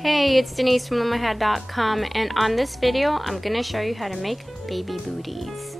Hey, it's Denise from LoomaHat.com and on this video I'm going to show you how to make baby booties.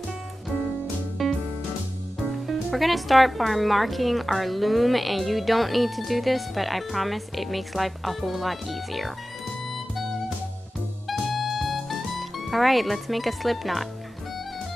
We're going to start by marking our loom and you don't need to do this but I promise it makes life a whole lot easier. Alright, let's make a slip knot.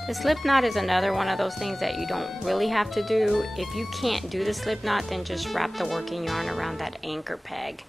The slip knot is another one of those things that you don't really have to do. If you can't do the slip knot, then just wrap the working yarn around that anchor peg.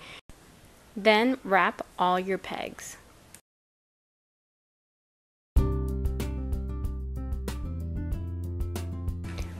Then wrap all your pegs.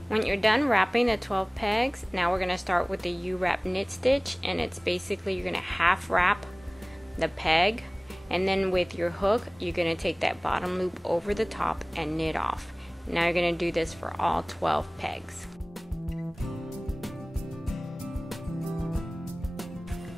When you're done wrapping the 12 pegs, now we're going to start with the U-wrap knit stitch and it's basically you're going to half wrap the peg and then with your hook you're going to take that bottom loop over the top and knit off now you're going to do this for all 12 pegs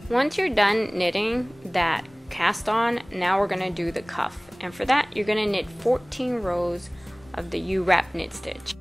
once you're done knitting that cast on now we're going to do the cuff and for that you're going to knit 14 rows of the U-wrap knit stitch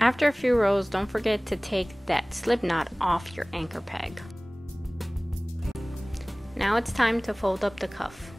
after a few rows don't forget to take that slip knot off your anchor peg now it's time to fold up the cuff.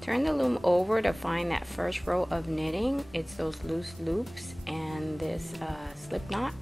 Turn the loom over to find that first row of knitting. It's those loose loops and this uh, slip knot.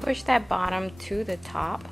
Push that bottom to the top.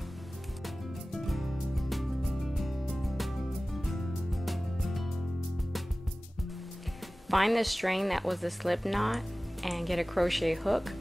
Find the string that was the slip knot and get a crochet hook.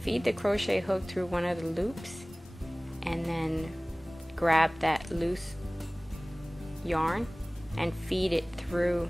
Feed the crochet hook through one of the loops and then grab that loose yarn and feed it through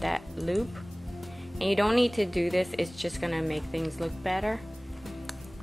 that loop. And you don't need to do this, it's just gonna make things look better.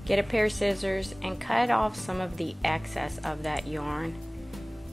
Get a pair of scissors and cut off some of the excess of that yarn.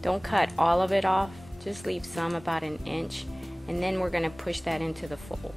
Don't cut all of it off, just leave some about an inch and then we're gonna push that into the fold.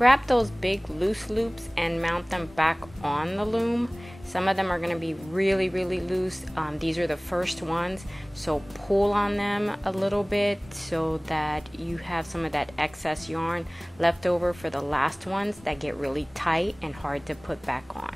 Grab those big loose loops and mount them back on the loom some of them are going to be really, really loose. Um, these are the first ones, so pull on them a little bit so that you have some of that excess yarn left over for the last ones that get really tight and hard to put back on.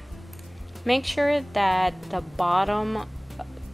Make sure that the bottom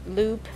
loop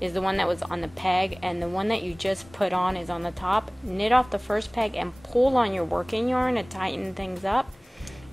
is the one that was on the peg and the one that you just put on is on the top. Knit off the first peg and pull on your working yarn to tighten things up.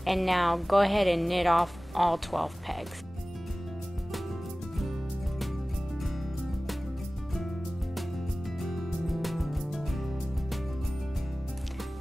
And now go ahead and knit off all 12 pegs.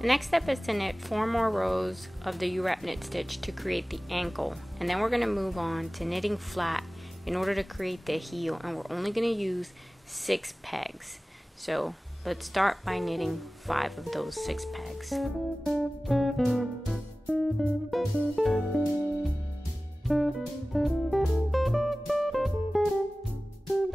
The next step is to knit four more rows of the U-wrap knit stitch to create the ankle and then we're going to move on to knitting flat in order to create the heel and we're only going to use six pegs. So let's start by knitting five of those six pegs.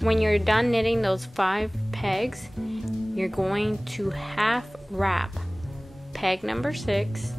When you're done knitting those five pegs, you're going to half wrap peg number six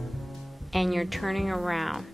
and you're turning around.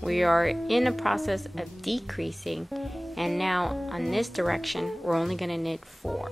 We are in the process of decreasing and now on this direction we're only going to knit four.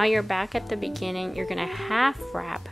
Now you're back at the beginning you're gonna half wrap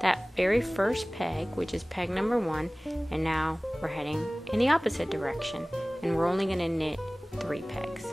that very first peg which is peg number one and now we're heading in the opposite direction and we're only gonna knit three pegs.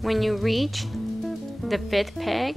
When you reach the fifth peg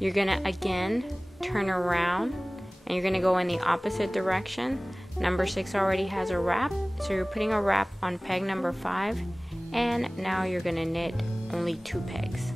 you're gonna again turn around and you're going to go in the opposite direction. Number 6 already has a wrap, so you're putting a wrap on peg number 5 and now you're going to knit only two pegs.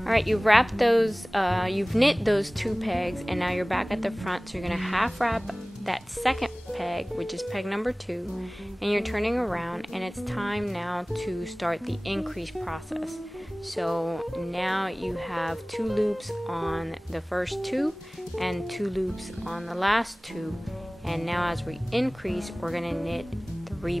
Alright, you've wrapped those, uh, you've knit those two pegs and now you're back at the front so you're going to half wrap that second peg, which is peg number two, and you're turning around and it's time now to start the increase process. So now you have two loops on the first two and two loops on the last two. And now as we increase, we're going to knit three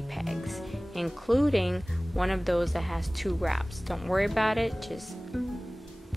pegs, including one of those that has two wraps. Don't worry about it, just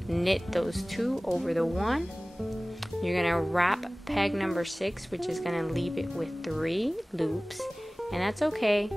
knit those two over the one. You're going to wrap peg number six, which is going to leave it with three loops, and that's okay.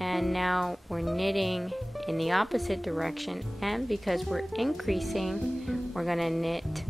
And now we're knitting in the opposite direction, and because we're increasing, we're going to knit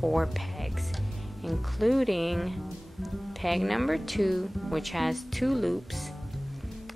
four pegs, including peg number two, which has two loops,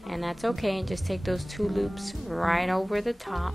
and that's okay. Just take those two loops right over the top,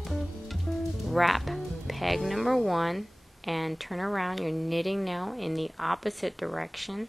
wrap peg number one, and turn around. You're knitting now in the opposite direction.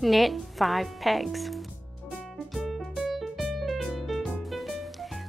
Knit five pegs.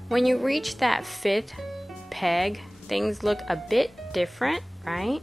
When you reach that fifth peg, things look a bit different, right?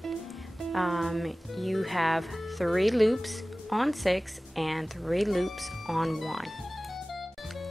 Um, you have three loops on six and three loops on one.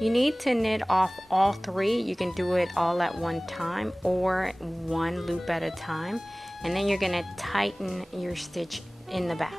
You need to knit off all three. You can do it all at one time or one loop at a time. And then you're going to tighten your stitch in the back.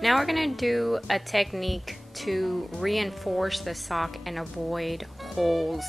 Now we're going to do a technique to reinforce the sock and avoid holes.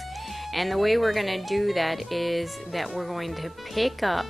And the way we're going to do that is that we're going to pick up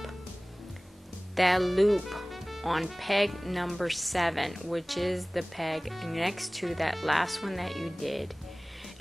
that loop on peg number seven, which is the peg next to that last one that you did,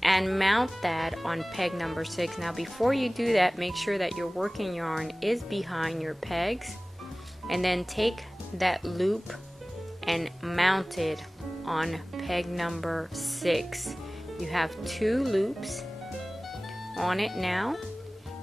and mount that on peg number six. Now, before you do that, make sure that your working yarn is behind your pegs, and then take that loop and mount it on peg number six. You have two loops on it now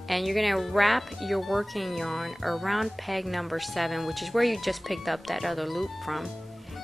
and you're going to wrap your working yarn around peg number seven which is where you just picked up that other loop from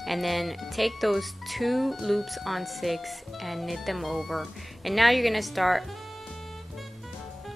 and then take those two loops on six and knit them over and now you're going to start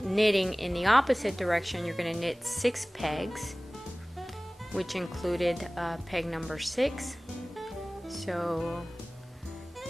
knitting in the opposite direction you're going to knit six pegs which included uh, peg number six so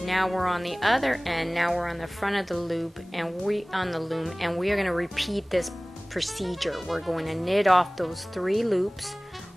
now we're on the other end. Now we're on the front of the loop and we on the loom and we are going to repeat this procedure. We're going to knit off those three loops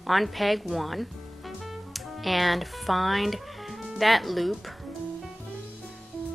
on peg one and find that loop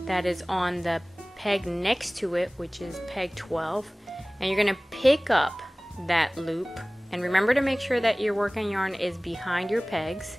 that is on the peg next to it which is peg 12 and you're going to pick up that loop. And remember to make sure that your working yarn is behind your pegs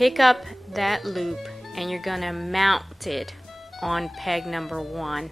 pick up that loop and you're going to mount it on peg number one.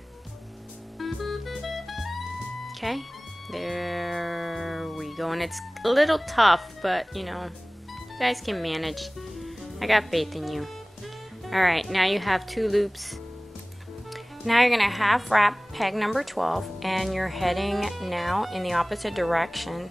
Okay, there we go. And it's a little tough, but you know, you guys can manage. I got faith in you. Alright, now you have two loops. Now you're going to half wrap peg number 12 and you're heading now in the opposite direction.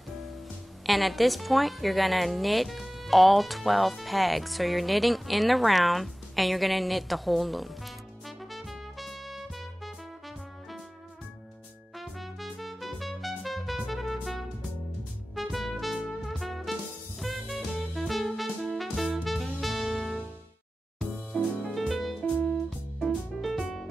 And at this point, you're going to knit all 12 pegs. So you're knitting in the round and you're going to knit the whole loom.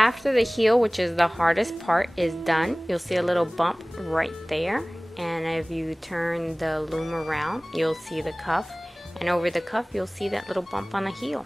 After the heel, which is the hardest part, is done, you'll see a little bump right there. And if you turn the loom around, you'll see the cuff. And over the cuff, you'll see that little bump on the heel.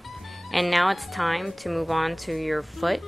And now it's time to move on to your foot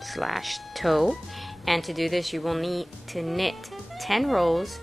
slash toe. And to do this, you will need to knit 10 rows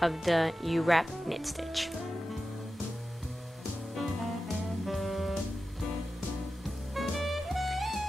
of the U-wrap knit stitch.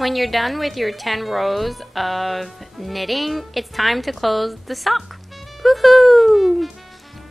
When you're done with your 10 rows of knitting, it's time to close the sock. Woohoo!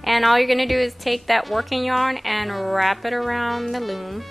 And all you're to do is take that working yarn and wrap it around the loom.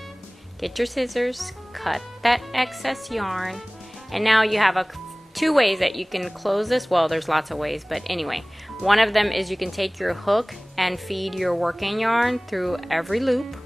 Get your scissors, cut that excess yarn, and now you have a two ways that you can close this. Well, there's lots of ways, but anyway, one of them is you can take your hook and feed your working yarn through every loop.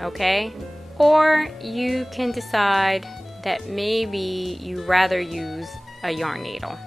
Okay? Or you can decide that maybe you rather use a yarn needle.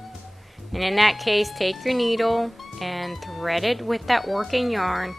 And in that case, take your needle and thread it with that working yarn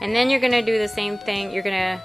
And then you're gonna do the same thing. You're gonna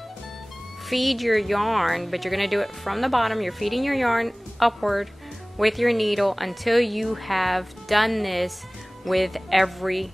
feed your yarn, but you're gonna do it from the bottom. You're feeding your yarn upward with your needle until you have done this with every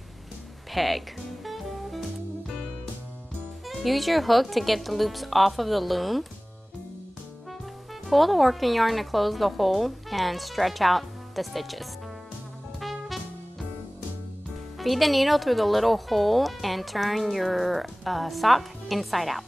peg. Use your hook to get the loops off of the loom. Pull the working yarn to close the hole and stretch out the stitches. Feed the needle through the little hole and turn your uh, sock inside out.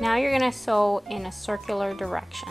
Now you're going to sew in a circular direction.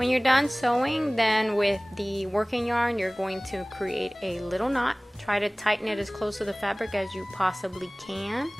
When you're done sewing, then with the working yarn, you're going to create a little knot. Try to tighten it as close to the fabric as you possibly can.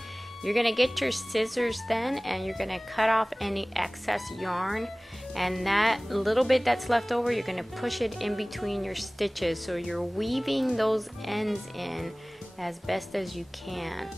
You're gonna get your scissors then and you're gonna cut off any excess yarn and that little bit that's left over, you're gonna push it in between your stitches. So you're weaving those ends in as best as you can.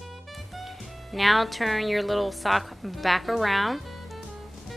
Now turn your little sock back around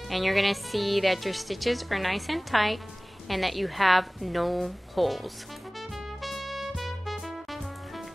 and you're to see that your stitches are nice and tight and that you have no holes.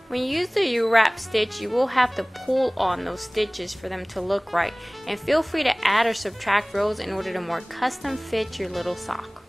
When you use the U-wrap stitch, you will have to pull on those stitches for them to look right. And feel free to add or subtract rows in order to more custom fit your little sock.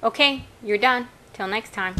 Okay, you're done. Till next time.